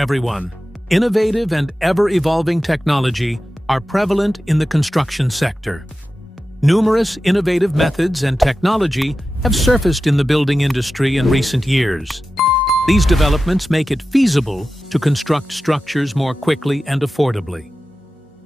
everyone. Innovative and ever-evolving technology are prevalent in the construction sector. Numerous innovative methods and technology have surfaced in the building industry in recent years. These developments make it feasible to construct structures more quickly and affordably.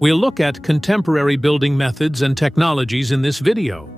We'll look at contemporary building methods and technologies in this video.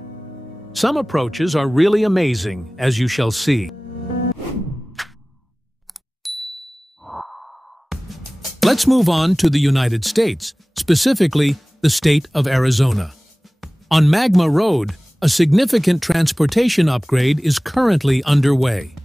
Some approaches are really amazing, as you shall see. Let's move on to the United States, specifically the state of Arizona. On Magma Road, a significant transportation upgrade is currently underway.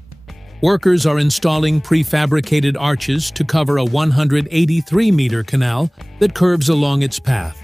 Workers are installing prefabricated arches to cover a 183-meter canal that curves along its path.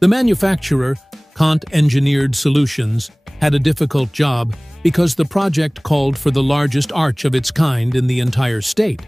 The manufacturer, Kant Engineered Solutions, had a difficult job because the project called for the largest arch of its kind in the entire state.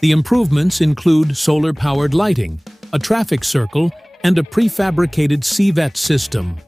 The improvements include solar-powered lighting, a traffic circle, and a prefabricated CVET system.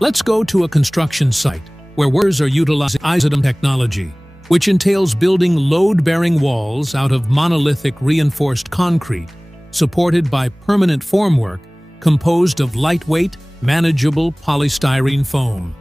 Let's go to a construction site where workers are utilizing Izodom technology, which entails building load-bearing walls out of monolithic reinforced concrete, supported by permanent formwork composed of lightweight, manageable polystyrene foam.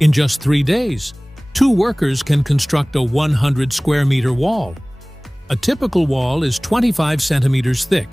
In just three days, two workers can construct a 100 square meter wall, a typical wall is 25 centimeters thick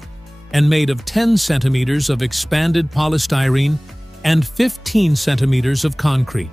and made of 10 centimeters of expanded polystyrene and 15 centimeters of concrete.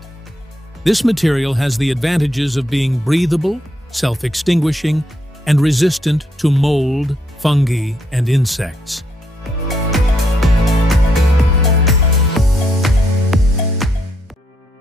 This material has the advantages of being breathable, self-extinguishing, and resistant to mold, fungi, and insects.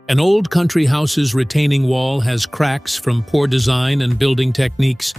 An old country house's retaining wall has cracks from poor design and building techniques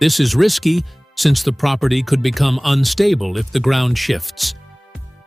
this is risky since the property could become unstable if the ground shifts.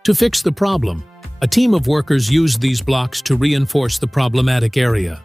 To fix the problem, a team of workers used these blocks to reinforce the problematic area.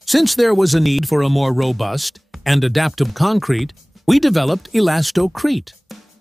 Since there was a need for a more robust and adaptable concrete, we developed Elastocrete.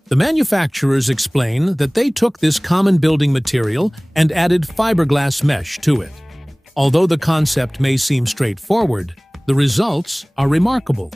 The manufacturers explain that they took this common building material and added fiberglass mesh to it. Although the concept may seem straightforward, the results are remarkable.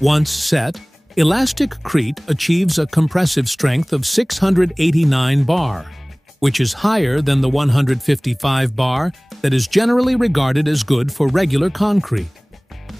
Once set, Elastocrete achieves a compressive strength of 689 bar, which is higher than the 155 bar that is generally regarded as good for regular concrete.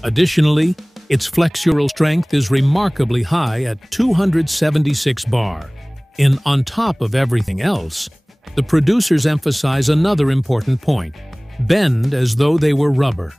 Additionally, its flexural strength is remarkably high at 276 bar. In on top of everything else, the producers emphasize another important point bend as though they were rubber.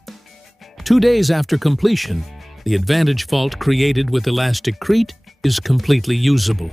Two days after completion, the advantage fault created with Elastocrete is completely usable.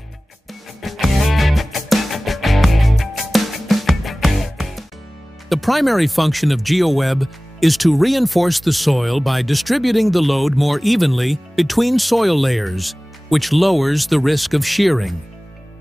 The primary function of GeoWeb is to reinforce the soil by distributing the load more evenly between soil layers, which lowers the risk of shearing.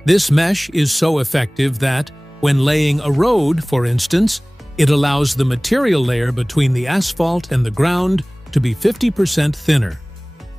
This mesh is so effective that, when laying a road, for instance, it allows the material layer between the asphalt and the ground to be 50% thinner.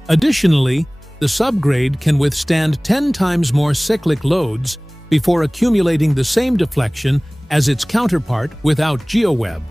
Additionally, the subgrade can withstand 10 times more cyclic loads before accumulating the same deflection as its counterpart without GeoWeb.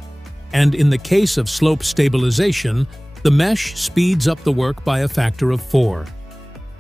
And in the case of slope stabilization, the mesh speeds up the work by a factor of 4.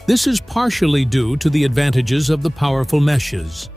This is partially due to the advantages of the powerful meshes.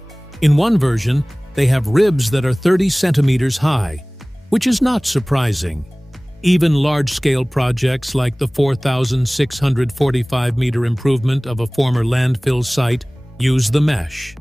In one version, they have ribs that are 30 centimeters high, which is not surprising. Even large-scale projects like the 4,645-meter improvement of a former landfill site use the mesh.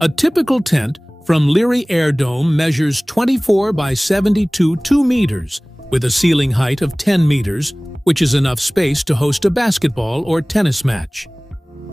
A typical tent from Liri Air Dome measures 24 by 72 2 meters, with a ceiling height of 10 meters, which is enough space to host a basketball or tennis match.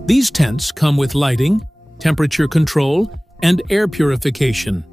These tents come with lighting, temperature control, and air purification,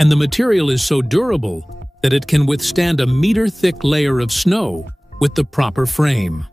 and the material is so durable that it can withstand a meter-thick layer of snow with the proper frame.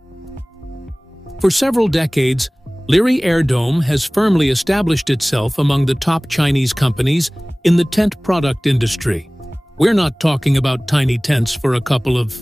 For several decades, Liri Air Dome has firmly established itself among the top Chinese companies in the tent product industry. We're not talking about tiny tents for a couple of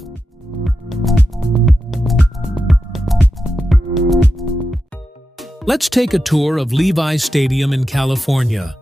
Let's take a tour of Levi Stadium in California,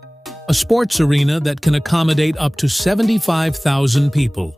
a sports arena that can accommodate up to 75,000 people.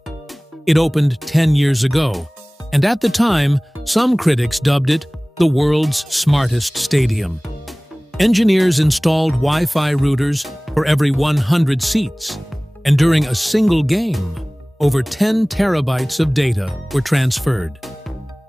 It opened 10 years ago, and at the time, some critics dubbed it the world's smartest stadium. Engineers installed Wi-Fi routers for every 100 seats, and during a single game, over 10 terabytes of data were transferred.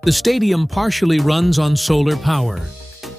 The stadium partially runs on solar power,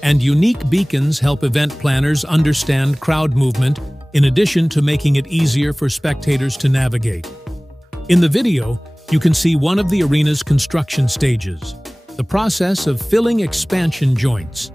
and unique beacons help event planners understand crowd movement in addition to making it easier for spectators to navigate. In the video, you can see one of the arena's construction stages, the process of filling expansion joints.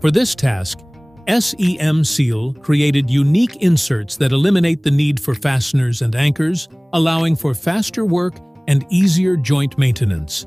For this task, EMSEAL created unique inserts that eliminate the need for fasteners and anchors, allowing for faster work and easier joint maintenance.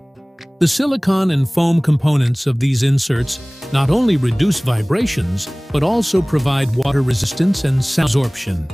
The silicon and foam components of these inserts not only reduce vibrations, but also provide water resistance and sound absorption.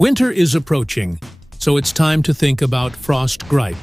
Winter is approaching, so it's time to think about Frost Grip.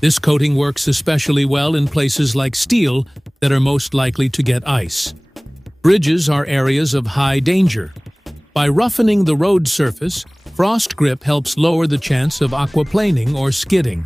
This coating works especially well in places like steel that are most likely to get ice. Bridges are areas of high danger. By roughening the road surface, Frost Grip helps lower the chance of aquaplaning or skidding.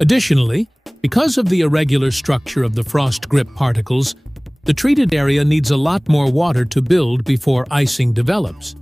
Additionally, because of the irregular structure of the Frost Grip particles, the treated area needs a lot more water to build before icing develops.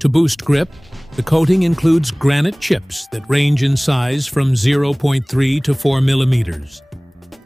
To boost grip, the coating includes granite chips that range in size from 0.3 to 4 millimeters.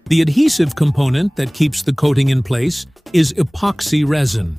The adhesive component that keeps the coating in place is epoxy resin.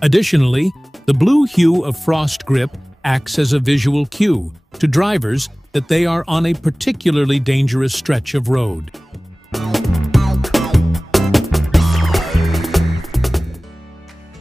Additionally, the blue hue of Frost Grip acts as a visual cue to drivers that they are on a particularly dangerous stretch of road.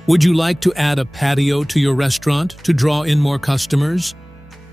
Would you like to add a patio to your restaurant to draw in more customers?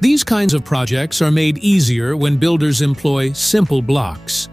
These kinds of projects are made easier when builders employ simple blocks.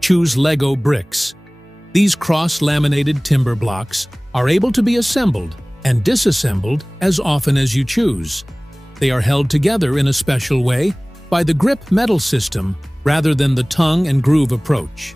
Choose Lego bricks. These cross-laminated timber blocks are able to be assembled and disassembled as often as you choose. They are held together in a special way by the grip metal system rather than the tongue and groove approach.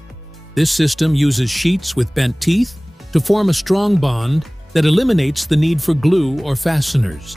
This system uses sheets with bent teeth to form a strong bond that eliminates the need for glue or fasteners.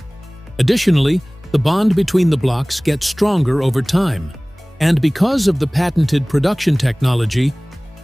Additionally, the bond between the blocks gets stronger over time. And because of the patented production technology,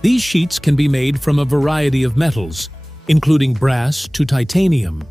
these sheets can be made from a variety of metals, including brass to titanium.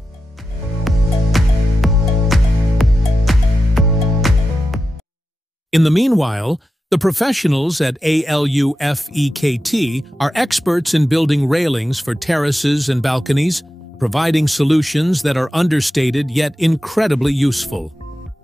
In the meanwhile, the professionals at ALUFEKT are experts in building railings for terraces and balconies, providing solutions that are understated yet incredibly useful.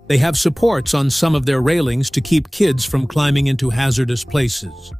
They have supports on some of their railings to keep kids from climbing into hazardous places.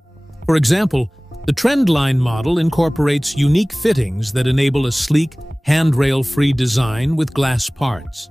For example, the Trendline model incorporates unique fittings that enable a sleek, handrail-free design with glass parts.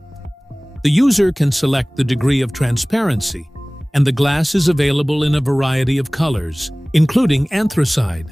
The user can select the degree of transparency, and the glass is available in a variety of colors, including anthracite.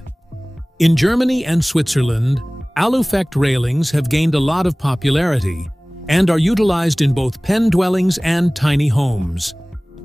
In Germany and Switzerland, ALUFEKT railings have gained a lot of popularity and are utilized in both pen dwellings and tiny homes.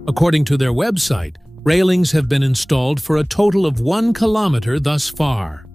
According to their website, railings have been installed for a total of one kilometer thus far.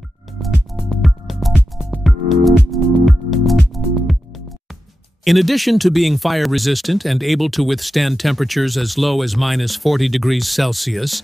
In addition to being fire-resistant and able to withstand temperatures as low as minus 40 degrees Celsius,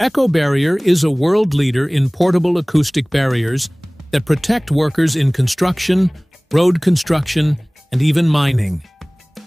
Echo Barrier is a world leader in portable acoustic barriers that protect workers in construction, road construction, and even mining.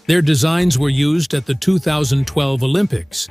Their designs were used at the 2012 Olympics.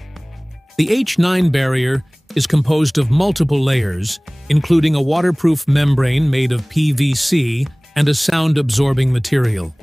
The H9 barrier is composed of multiple layers, including a waterproof membrane made of PVC and a sound-absorbing material.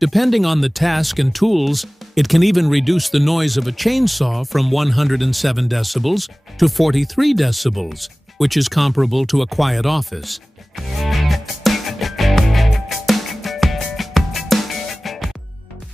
Depending on the task and tools, it can even reduce the noise of a chainsaw from 107 decibels to 43 decibels, which is comparable to a quiet office.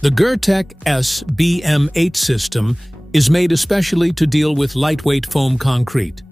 The Gertec S BM8 system is made especially to deal with lightweight foam concrete,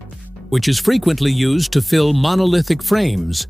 which is frequently used to fill monolithic frames,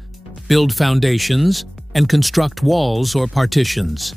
build foundations, and construct walls or partitions.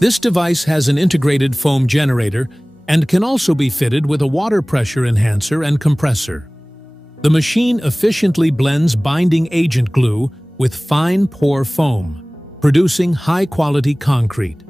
This device has an integrated foam generator and can also be fitted with a water pressure enhancer and compressor. The machine efficiently blends binding agent glue with fine pore foam, producing high-quality concrete.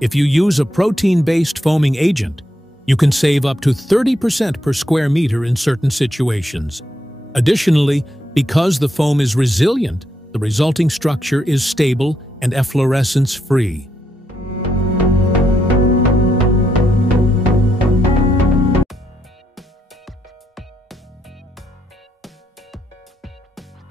If you use a protein-based foaming agent, you can save up to 30% per square meter in certain situations. Additionally, because the foam is resilient, the resulting structure is stable and efflorescence-free.